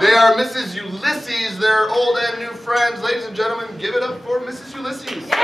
They are Mrs. Ulysses. They're old and new friends. Ladies and gentlemen, give it up for Mrs. Ulysses. Now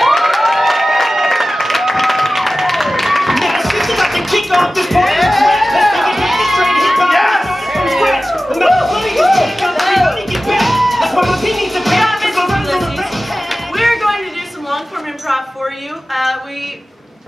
she's about to kick off this party. Let's take it back to straight hip hop. From scratch. The melody is taking up everybody get back. That's why my opinions are back. That's my runs on the back. We're going to do some long form improv for you. Uh, we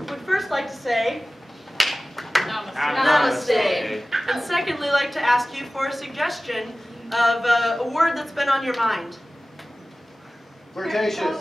would first like to say Namaste. And secondly, like to ask you for a suggestion of uh, a word that's been on your mind. Flirtatious.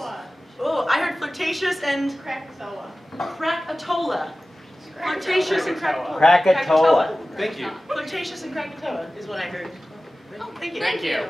Oh, I heard flirtatious and Krakatoa. Krakatoa. Flirtatious and Krakatoa. Krakatoa. Thank you. Flirtatious and Krakatoa is what I heard. Oh, thank you. Thank you.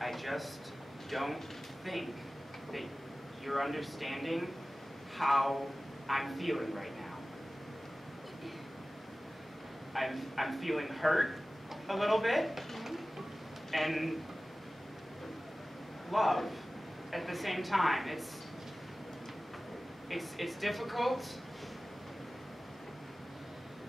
I just don't think that you're understanding how I'm feeling right now. I'm, I'm feeling hurt a little bit and love at the same time. It's, it's, it's difficult.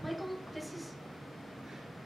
Michael, this is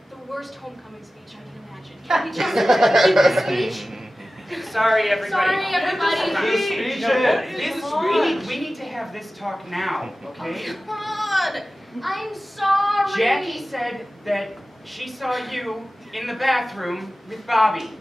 the worst homecoming speech I can imagine. Can we just keep the speech? Sorry, everybody. Sorry, everybody. Speech No, it. this, we, need, we need to have this talk now, okay? Oh, Come on. I'm sorry. Jackie said that she saw you in the bathroom with Bobby.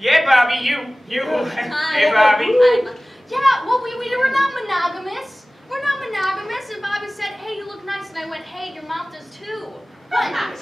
Yeah, Bobby, you, you. Hi. Hey, Bobby. I'm- yeah, well, we, we were not monogamous. We're not monogamous. And Bobby said, hey, you look nice. And I went, hey, your mouth does too. What?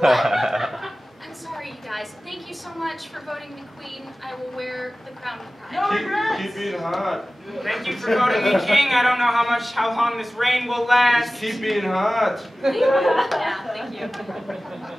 what? I'm sorry, you guys. Thank you so much for voting me queen. I will wear the crown with pride. No regrets. Keep being hot. Thank you for voting me king. I don't know how much, how long this reign will last. Just last. keep being hot. Thank you. Yeah, thank you.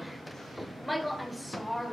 Michael, I'm sorry,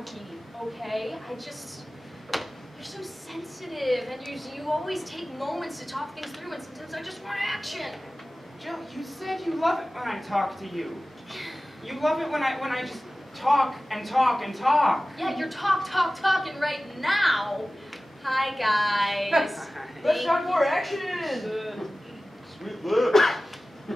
okay? I just, you're so sensitive, and you you always take moments to talk things through, and sometimes I just want action. Jill, you said you love it when I talk to you. You love it when I when I just talk and talk and talk. Yeah, you're talk, talk, talking right now. Hi, guys. Let's Thank talk more action. Sweet lips.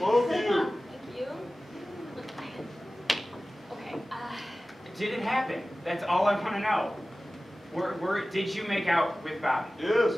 Love you. Thank you. Okay, uh, Did it happen? That's all I want to know. Were, were, did you make out with Bobby? Yes.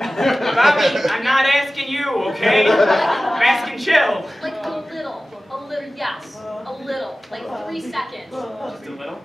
Bobby, I'm not asking you, okay? I'm asking Jill. like a little, a little, yes, a little, like three seconds, Just a little.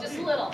just a little.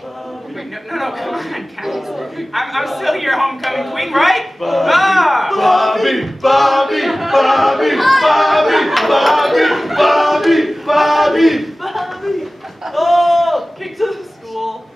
Wait, no, no, no, come on, guys. I'm, I'm still your homecoming queen, right? Ah! Bobby, Bobby, Bobby, Bobby, Bobby, Bobby, Bobby. Bobby. Oh, kick to the school.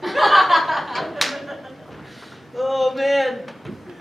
oh man.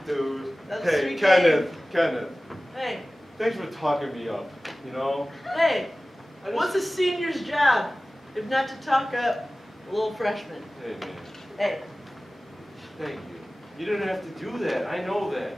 Dude. That's Hey, sweet Kenneth, Kenneth. Hey, Thanks for talking me up. You know. hey. Just- What's a senior's job if not to talk up a little freshman? Hey man, Hey, thank you. You didn't have to do that. I know that.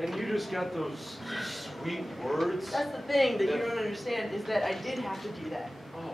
And you just got those sweet words. that's the thing that you don't understand is that I did have to do that. Oh.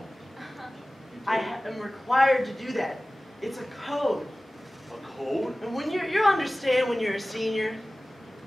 I am required to do that. It's a code. A code? And when you're, you'll understand when you're a senior.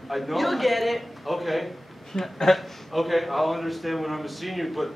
I know. You'll get it. Okay. Okay, I'll understand when I'm a senior, but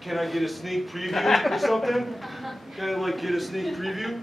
can I get a sneak preview or something? Can I like get a sneak preview?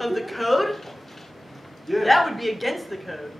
Of the code? Yeah. That would be against the code.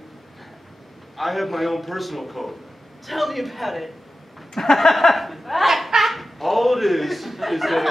I have my own personal code. Tell me about it. All it is is that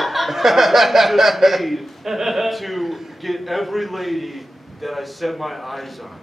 I just need to get every lady that I set my eyes on.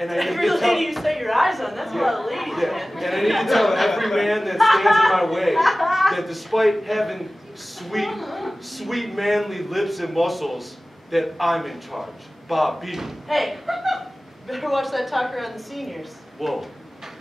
And I Every to tell, lady you set your eyes on, that's a lot of ladies, yeah, man. and I need to tell every man that stands in my way that despite having sweet, sweet manly lips and muscles, that I'm in charge. Bob B. Hey, better watch that talk around the seniors. Whoa.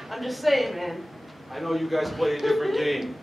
I'm just saying, man. I know you guys play a different game,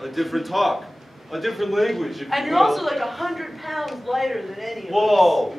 a different talk, a different language. If And you you're will. also like a hundred pounds lighter than any of us. Whoa.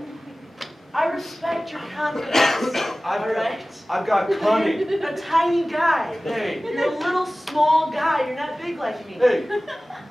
I respect your confidence. I've All got, right. I've got cunning. A tiny guy. Hey. You're a little small guy. You're not big like me. Hey,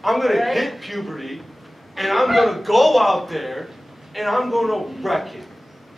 I'm gonna Right? hit puberty, and I'm gonna go out there, and I'm gonna wreck it.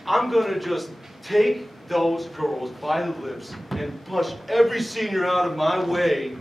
I'm gonna just take those girls by the lips and push every senior out of my way,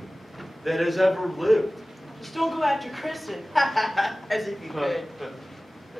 that has ever lived. Just don't go after Kristen. As if you could.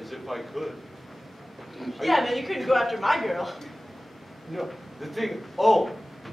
As if I could. Yeah, man, you couldn't go after my girl. No, the thing, oh,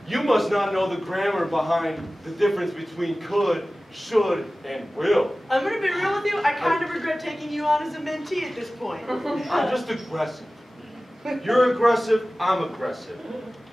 you must not know the grammar behind the difference between could, should, and will. I'm gonna be real with you. I kind of regret taking you on as a mentee at this point. I'm just aggressive. You're aggressive, I'm aggressive.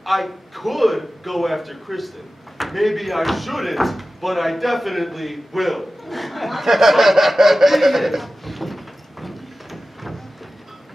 I could go after Kristen. Maybe I shouldn't, but I definitely will.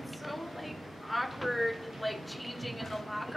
It's so like awkward, like changing in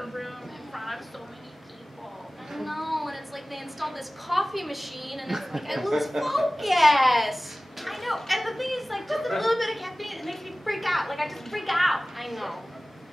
the locker room in front of so many people. I know, and it's like they installed this coffee machine, and it's like I lose focus. I know, and the thing is, like, just a little bit of caffeine, it makes me freak out. Like, I just freak out. I know.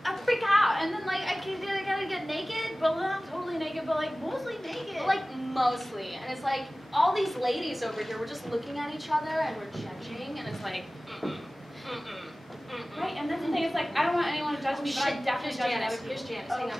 I freak out, and then like I can I gotta get naked, but well, not totally naked, but like mostly naked. But, like mostly, and it's like all these ladies over here. We're just looking at each other and we're judging, and it's like. Mm-mm, mm-mm, mm-mm. right, and that's the thing. It's like I don't want anyone to judge oh, me, but I Shit, definitely here's judge Janice. other people. Here's Janice. Hang oh. on.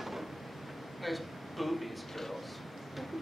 Nice boobies, girls.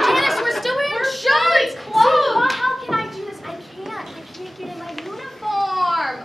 Janice, we're still wearing We're shirts. fully clothed. How can I do this? I can't. I can't get in my uniform.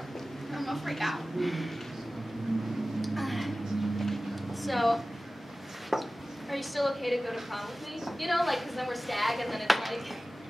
I'm gonna freak out. So, are you still okay to go to prom with me? You know, like, because then we're stag, and then it's like.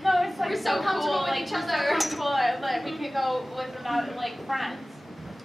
No, it's like We're so comfortable cool, with like, each we're so other. comfortable, like we could go with without like friends.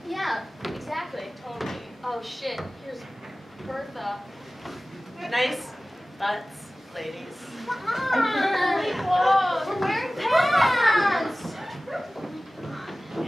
Yeah, exactly. Totally. Oh shit, here's Bertha. Nice butts, ladies. Come on! clothed. We're wearing pants!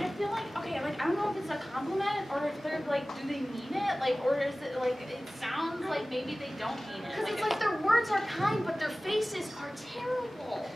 I feel like okay, like I don't know if it's a compliment or if they're like, do they mean it? Like, or is it like it sounds like maybe they don't mean it? Because it's like their words are kind, but their faces are terrible.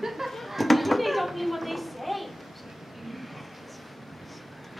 maybe they don't mean what they say.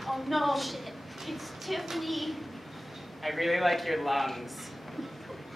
Oh no, Shit. it's Tiffany. I really like your lungs.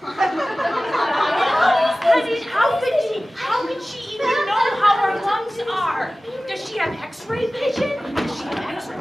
Honey, how could she? How could she even know how our lungs are? Does she have X-ray vision? Does she have X-ray?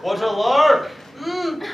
What a lark! Mmm.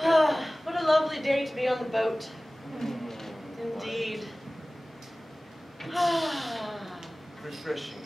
what a lovely day to be on the boat. Mm. Indeed. Refreshing.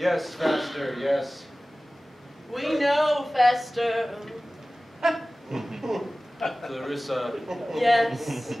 Yes, faster, yes. we know, Fester. Clarissa, Yes.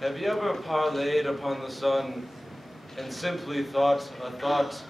have you ever parlayed upon the sun and simply thought a thought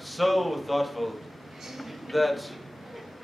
so thoughtful that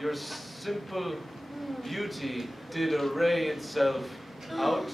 your simple beauty did array itself out?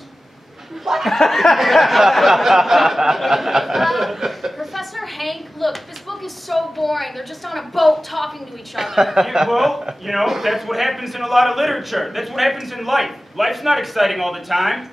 Professor Hank, look, this book is so boring. They're just on a boat talking to each other. Yeah, well, you know, that's what happens in a lot of literature. That's what happens in life. Life's not exciting all the time.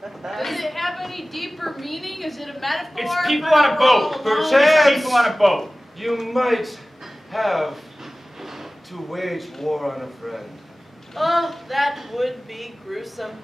Does it have any deeper meaning? Is it a metaphor? It's people on a boat. Perchance. It's people on a boat. You might have to wage war on a friend. Oh, that would be gruesome.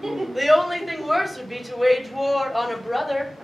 The only thing worse would be to wage war on a brother.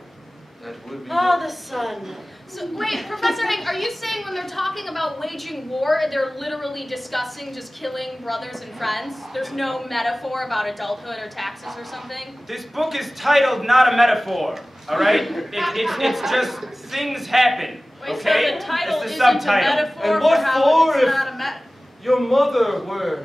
That would be. Oh, the sun. So wait, Professor Hank, are you saying when they're talking about waging war, they're literally discussing just killing brothers and friends? There's no metaphor about adulthood or taxes or something? This book is titled Not a Metaphor, all right? It, it's, it's just things happen, Wait, okay? so the title It's the isn't subtitle. a metaphor And what for for if- not a. Your mother were,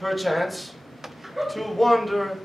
perchance, to wander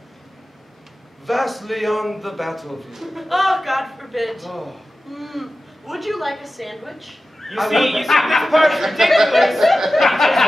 vastly on the battlefield. Oh, God forbid. Oh, Hmm. Would you like a sandwich? You see, you see, this part's ridiculous.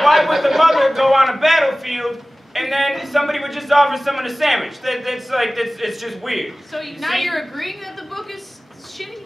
Why would the mother go on a battlefield and then somebody would just offer someone a sandwich? That, that's like, that's, it's just weird. So you, now See? you're agreeing that the book is shitty?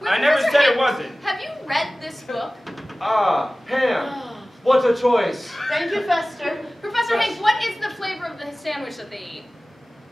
Wait, I never Professor said Hank, it wasn't. Have you read this book? ah, Ham, what a choice. Thank you, Fester. Professor Yes. Hank, what is the flavor of the sandwich that they eat?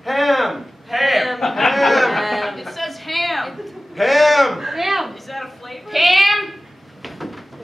Ham. Ham. Ham. It says ham. Ham. Ham. Is that a flavor? Ham.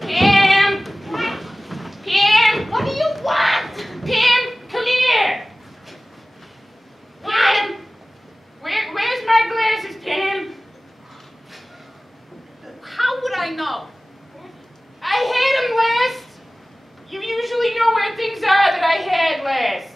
ham, ham. What do you want? Ham, come here. Ham. Where, where's my glasses, Pam? How would I know? I had them last. You usually know where things are that I had last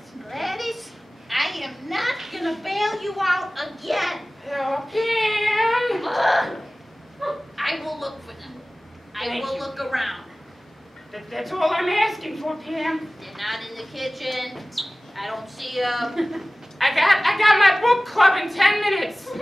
out again. Oh, Pam! Ugh. I will look for them. I Thank will you. look around. That, that's all I'm asking for, Pam. They're not in the kitchen. I don't see them. I got I got my book club in ten minutes.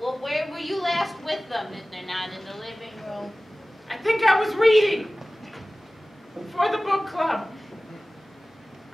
Well, where were you last with them if they're not in the living room? I think I was reading for the book club.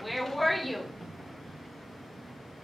Where were you?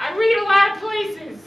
I read a lot of places.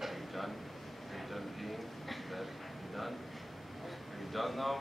Are you done? Are you done peeing? Is that, you done? Are you done though?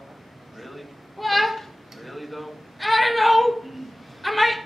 Really? What? Really though? I don't know. I might.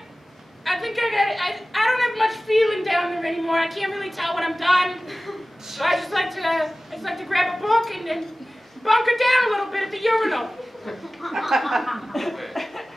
I think I got it. I, I don't have much feeling down there anymore. I can't really tell when I'm done. So I just like to I just like to grab a book and then bunker down a little bit at the urinal. Okay,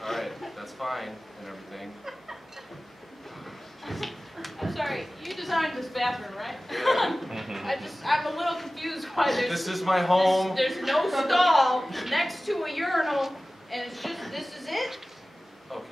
alright, that's fine and everything. I'm sorry, you designed this bathroom, right? Yeah. I just, I'm a little confused why there's. This is my home. There's, there's no stall next to a urinal, and it's just, this is it? Okay.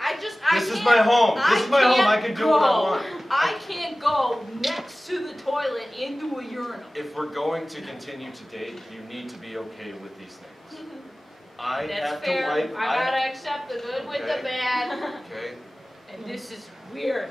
I just, I This is can't- my home. This is my home. can't I can do what I go- want. I can't go next to the toilet into a urinal. If we're going to continue to date, you need to be okay with these things. I That's have fair, to wipe. I gotta accept the good with the bad, Okay. and this is weird.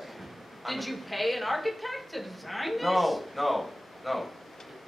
I'm- Did you pay an architect to design this? No, no, no.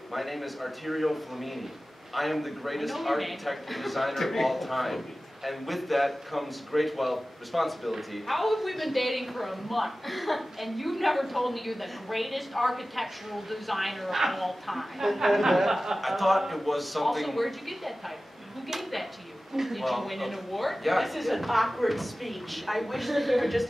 My name is Arterio Flamini. I am the greatest I know your name. architect and designer of all time. And with that comes great, well, responsibility. How have we been dating for a month, and you've never told me you're the greatest architectural designer of all time? I thought it was something. Also, where'd you get that title? Who gave that to you? Did Well, you win an uh, award? Yeah, This is an awkward speech. I wish that you would just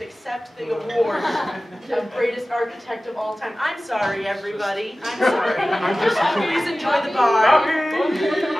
accept the award of greatest architect of all time. I'm sorry, everybody. I'm sorry. I'm just- Please enjoy the bar.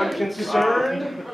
I'm concerned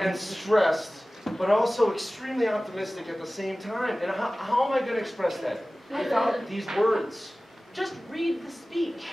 and stressed, but also extremely optimistic at the same time. And how, how am I going to express that without these words? Just read the speech.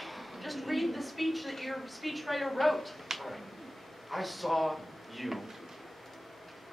Just read the speech that your speechwriter wrote. I saw you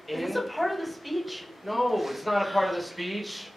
Is this a part of the speech? No, it's not a part of the speech.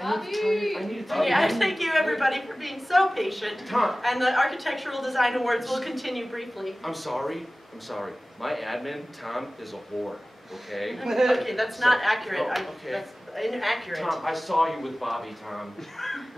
I need to tell you. I need to tell Okay, I thank you everybody for being so patient. Tom, And the Architectural Design Awards will continue briefly. I'm sorry. I'm sorry. My admin, Tom, is a whore. Okay. Okay, that's not accurate. Oh, I- okay. That's inaccurate. Tom, I saw you with Bobby, Tom.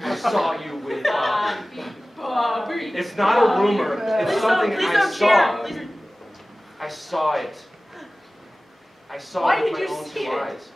I saw you with Bobby. Bobby. It's not a rumor. It's Please something don't, please I don't saw. cheer. Please don't- I saw it. I saw Why it with did my you own see two it? eyes.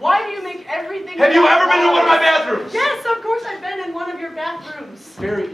Why do you make everything? Have you ever been to one of my bathrooms? Yes, of course I've been in one of your bathrooms. Very.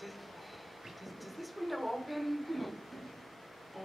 Does, does this window open?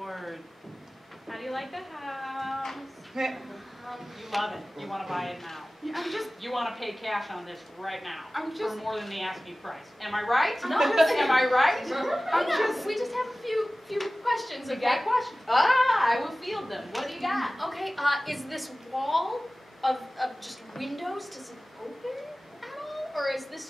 How do you like the house? You love it. You want to buy it now. Yeah, I'm just, You want to pay cash on this right now. I'm For just, more than the asking price. Am I right? No. Am I right? I know, we just have a few, few questions, You okay? got questions? Ah, I will field them. What do you got? Okay, uh, is this wall of, of just windows, does it open at all? Or is this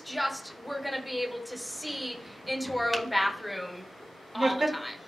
just, we're gonna be able to see into our own bathroom all the time?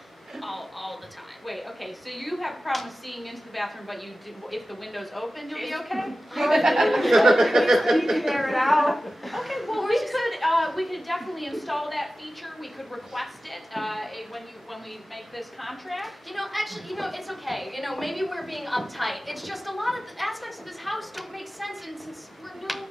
All, all the time? Wait, okay, so you have problems seeing into the bathroom, but you do, if the window's open, you'll be okay? you can air it out. Okay, well, we could, uh, we could definitely install that feature, we could request it, uh, eh, when you, when we make this contract. You know, actually, you know, it's okay. You know, maybe we're being uptight. It's just a lot of the aspects of this house don't make sense, and since we're new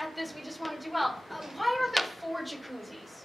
at this, we just want to do well. Uh, why are there four jacuzzis?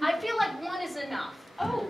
I feel like one is enough. Oh,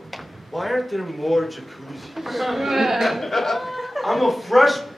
Why aren't there more jacuzzis? I'm a freshman.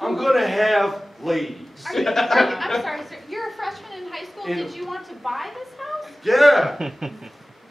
I'm gonna have ladies. are you, are you, I'm sorry, sir, you're a freshman in high school, In- did you want to buy this house? Yeah,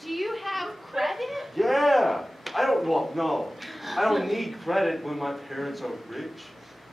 Do you have credit? yeah. I don't, well, no. I don't need credit when my parents are rich.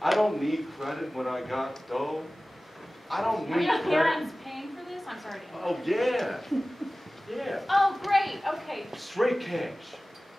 I don't need credit when I got dough. I don't Are need your parents paying for this? I'm sorry. Oh, yeah. Yeah. Oh, great, okay, Straight cash.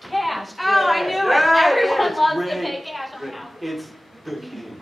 cash. Oh, I knew it. Yeah, Everyone yeah, it's loves to great. pay cash on Great. house. It's the king.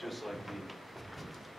Just like me.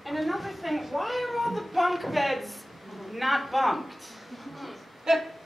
and another thing, why are all the bunk beds not bunked?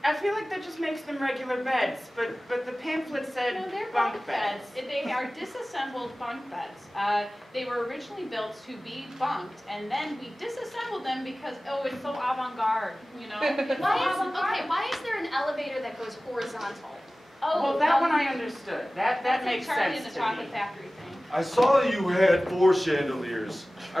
feel like that just makes them regular beds, but but the pamphlet said No, they're bunk bunk beds. beds. They are disassembled bunk beds. Uh, they were originally built to be bunked, and then we disassembled them because oh, it's so avant-garde, you know. It's so Why is, okay, why is there an elevator that goes horizontal? Oh, well, that um, one I understood. That that makes Charlie sense in the to me. Chocolate Factory thing. I saw you had four chandeliers. I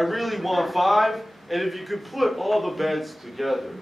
really want five, and if you could put all the beds together.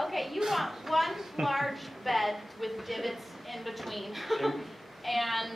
Okay, you want one large bed with divots in between, And, and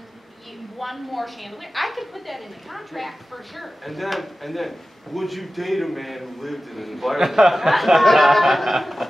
you, one more chandelier. I could put that in the contract for sure. and then, and then, would you date a man who lived in an environment?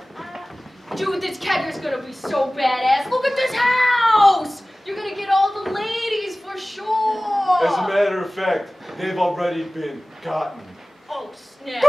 Dude, this kegger's gonna be so badass. Look at this house! You're gonna get all the ladies for sure. As a matter of fact, they've already been gotten. Oh, snap.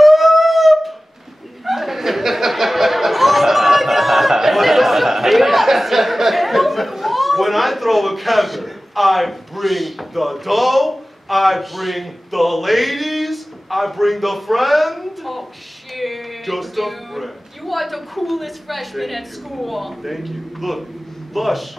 Oh when I throw a kegger, I bring the dough, I bring the ladies, I bring the friend. Oh, shit. Just a friend. You are the coolest freshman Thank at you. school. Thank you. Look, lush,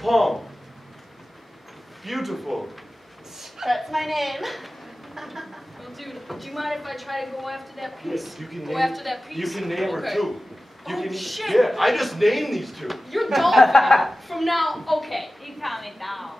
palm, beautiful. That's my name. Well, dude, do you mind if I try to go after that piece? Yes, you can Go name. after that piece? You can name her Okay. too. You Oh, can. shit. Yeah, I just named these two. You're dolphin. From now, okay. You call me now.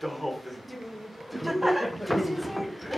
Dolphin.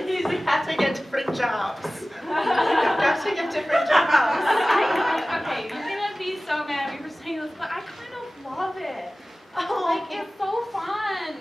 You have to get different jobs. You have to get different jobs. I, okay, you're gonna be so mad at me for saying this, but I kind of love it. Oh, Like, it's so fun.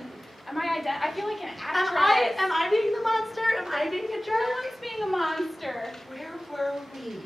Am I ident- I feel like an actress. am actress. I am I being the monster? Am I being a jerk? Everyone's being a monster. Where were we?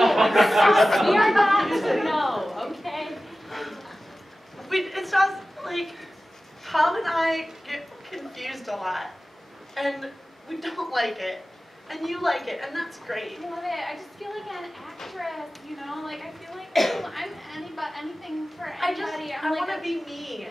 we are not to know, okay? We, it's just like Tom and I get confused a lot, and we don't like it, and you like it, and that's great. I love it. I just feel like an actress, you know? Like, I feel like ooh, I'm anybody, anything for anybody. I just anybody. I I'm like want to a- be me.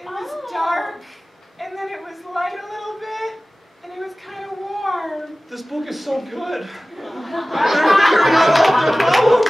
It was Oh. dark, and then it was light a little bit, and it was kind of warm. This book is so good.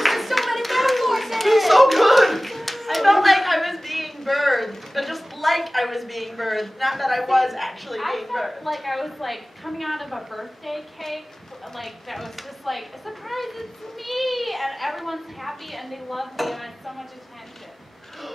There's so many metaphors in It's it. so good. I felt like I was being birthed, but just like I was being birthed, not that I was actually I being felt birthed. Like I was like coming out of a birthday cake, like that was just like a surprise, it's me, and everyone's happy and they love me and I have so much attention.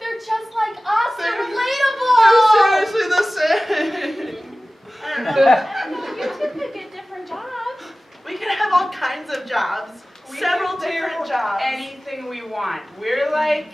They're just like us. They're They're- relatable. seriously the same. I don't know. I don't know, you two could get different jobs. We can have all kinds of jobs. We Several can do different jobs. Anything we want. We're like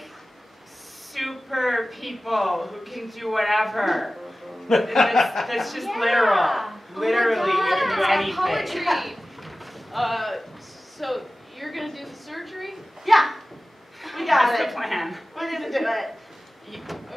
super people who can do whatever. That's, that's just Yeah. literal. Literally, Oh my we can do God, anything. like poetry. Uh, so you're gonna do the surgery? Yeah, we got That's it. the plan. We're gonna do it.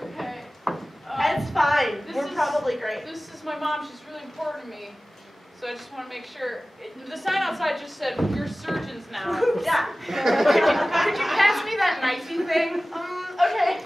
Okay. Uh, It's fine. This We're is- probably great. This is my mom, she's really important to me. So I just wanna make sure, it- the sign outside just said, you're surgeons now. Yeah. Could you pass me that knifey thing? Um, okay.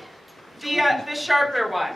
The uh, the sharper one.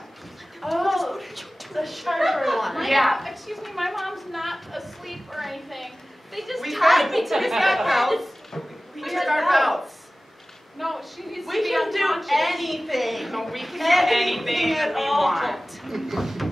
Oh, the sharper one. My Yeah. mom- excuse me, my mom's not asleep or anything. They just We tied me to we this got bed. belts. We We just got our belts. No, she needs We to be can do anything. No, we can do Anything anything at that we all. want.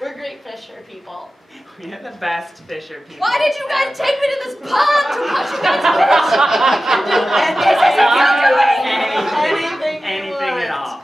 We're great fisher people. We are the best fisher people. Why did you guys take me to this pond to watch you guys fish? This is exaggerating. Anything, Anything, you anything at want. all.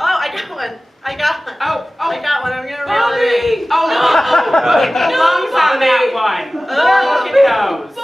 Oh, I got one. I got one. Oh, oh, I got one. I'm gonna reel it in. Oh, look, look at the lungs on that one. Oh. Look at Good lungs.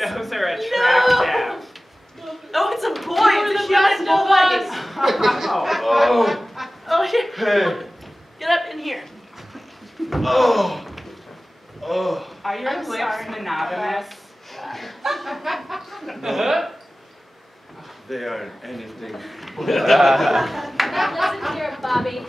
those. Those are attractive. Oh, it's a boy. It's a human boy. Oh. Oh, Oh, here. hey. Get up in here. Oh. Oh. Are your I'm lips sorry. monogamous? They aren't anything. Now listen here, Bobby.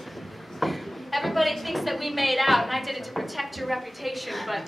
Everybody thinks that we made out, and I did it to protect your reputation, but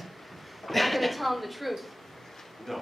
I'm gonna tell them the truth. No.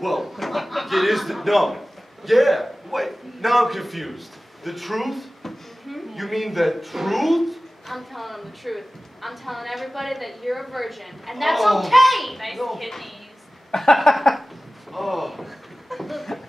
Well, it is the, no. Yeah, wait, now I'm confused. The truth? Mhm. You mean the truth? I'm telling them the truth. I'm telling everybody that you're a virgin, and that's Oh. okay. Nice No. kidneys. Oh,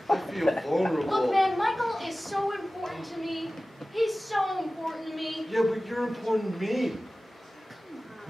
I feel vulnerable. Look, man, Michael is so important to me. He's so important to me. Yeah, but you're important to me.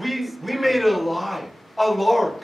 We we made a lie, a lark.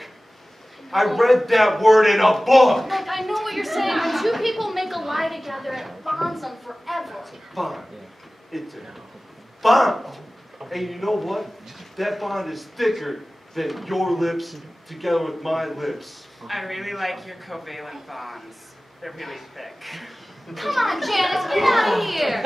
I read that word in a book. Look, I know what you're saying. When two people make a lie together, it bonds them forever. Bond. It's a bond. And you know what? That bond is thicker than your lips together with my lips. I really like your covalent bonds. They're really thick. Come on, Janice, get out of here.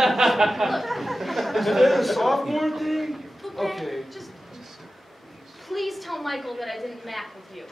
Is that a sophomore thing? Look, man, Okay. just please tell Michael that I didn't mac with you.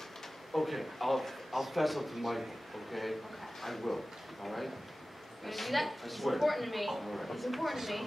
Okay, I'll I'll fess up to Michael. Okay, Okay. I will. All right. You gonna do that? I He's swear. important to me. All right. He's important to me.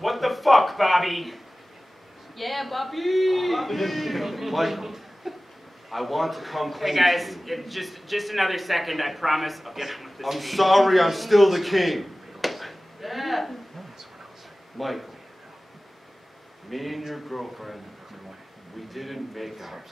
What the fuck, Bobby? Yeah, Bobby. Michael, I want to come Hey clean guys, to you. it, just just another second. I promise. I'll get on with this. I'm meeting. sorry, I'm still the king. Yeah. Michael, me and your girlfriend, we didn't make out.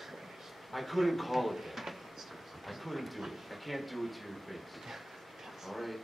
I couldn't call it that. I couldn't do it. I can't do it to your face. All right?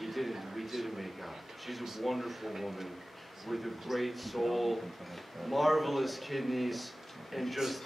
We didn't, we didn't make out. She's a wonderful woman with a great soul, marvelous kidneys, and just,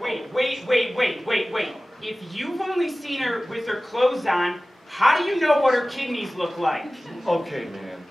Wait, wait, wait, wait, wait, wait. If you've only seen her with her clothes on, how do you know what her kidneys look like? okay, man.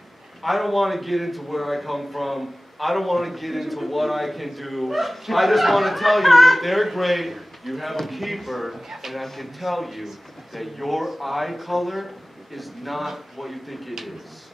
I don't want to get into where I come from. I don't want to get into what I can do. I just want to tell you that they're great. You have a keeper, and I can tell you that your eye color is not what you think it is.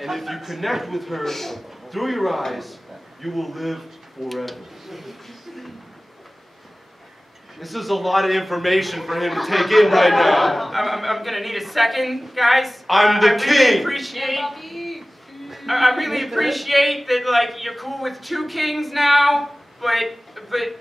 And if you connect with her through your eyes, you will live forever. This is a lot of information for him to take in right now. I'm, I'm, I'm gonna need a second, guys. I'm the I really king. appreciate. Bobby. I, I really appreciate that, like, you're cool with two kings now, but, but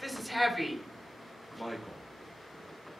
this is heavy. Michael,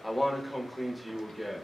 I want to come clean to you again.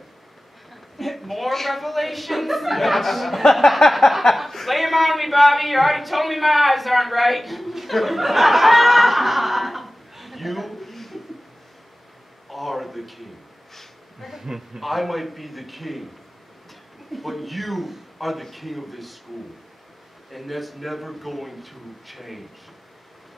More revelations? Yes. Lay 'em on me, Bobby. You already told me my eyes aren't right. You are the king. I might be the king, but you are the king of this school. And that's never going to change.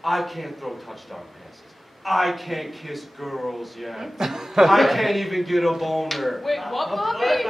I can't throw touchdown passes. I can't kiss girls yet. I can't even get a boner. Wait, what, Bobby?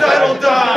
Settle down!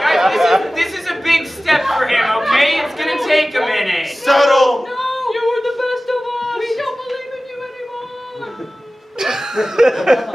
Guys, this is, this is a big step for him, okay? It's gonna take a minute. Settle! No, you were the best of us. We don't believe in you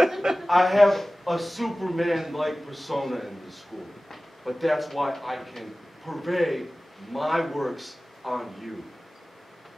anymore. I have a Superman-like persona in this school, but that's why I can purvey my works on you.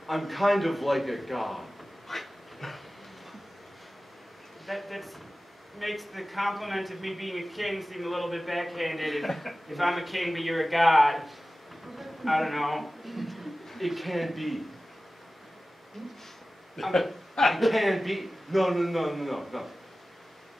I'm kind of like a god. That that's, makes the compliment of me being a king seem a little bit backhanded. If, I'm a king but you're a god, I don't know. It can be. I'm, It can be. No, no, no, no, no, no.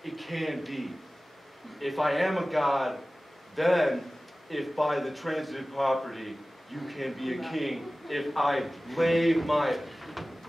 It can be. If I am a god, then if by the transitive property you can be a king, if I lay my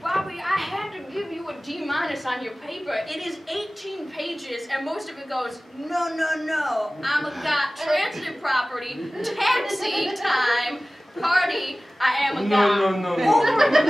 Bobby, I had to give you a D minus on your paper. It is 18 pages, and most of it goes, no, no, no. I'm a god. Transitive property, taxi time, party. I am a no, god. no, no, no, no, no, no,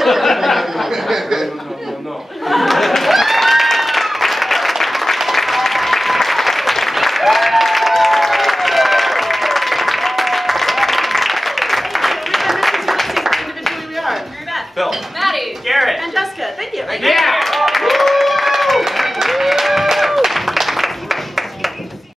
no, no, no, no, no.